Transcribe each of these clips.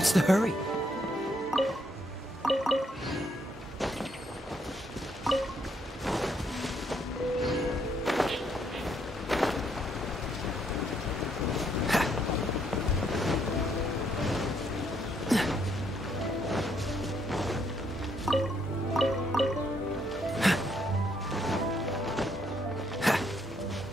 What's the hurry?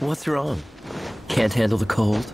What's wrong? Can't handle the cold?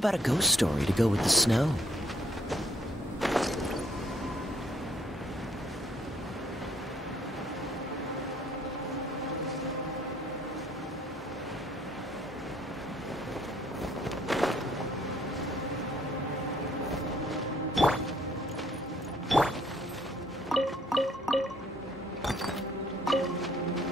About a ghost story to go with the snow?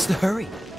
What's the hurry?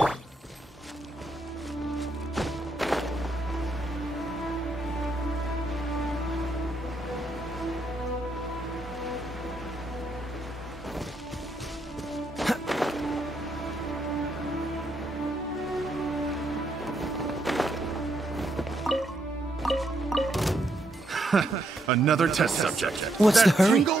Another test subject. What's that the hurry?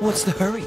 What's the hurry?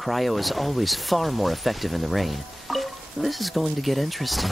Cryo is always far more effective in the rain. This is going to get interesting.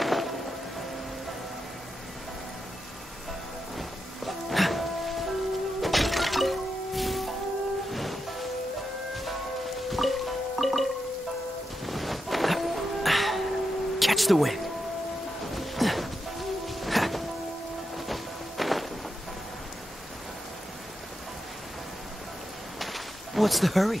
What's the hurry?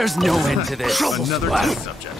There's no end to this. Another subject.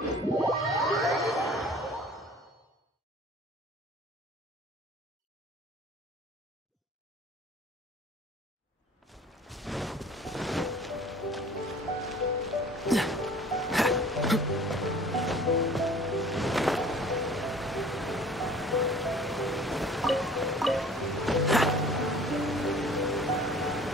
Dash.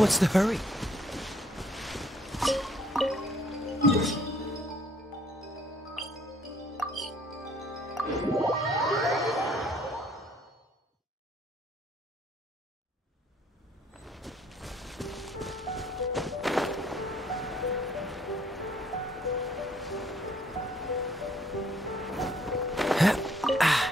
What's the hurry?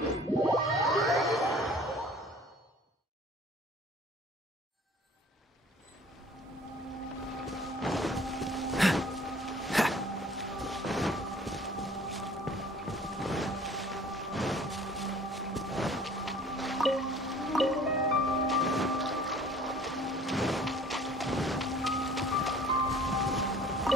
you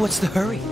What's the hurry?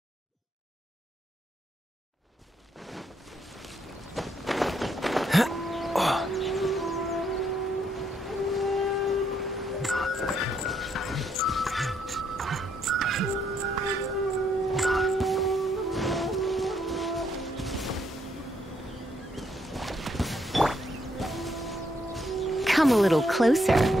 Closer.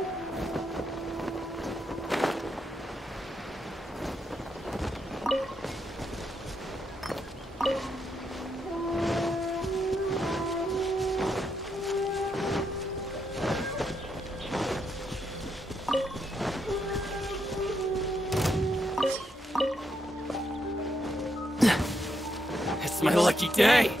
Day!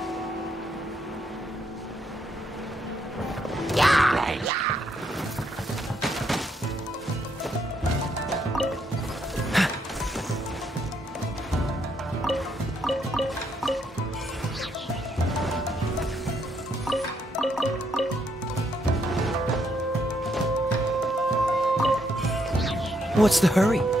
What's the hurry?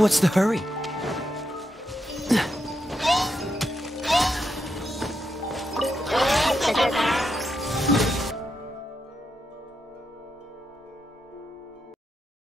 What's the hurry?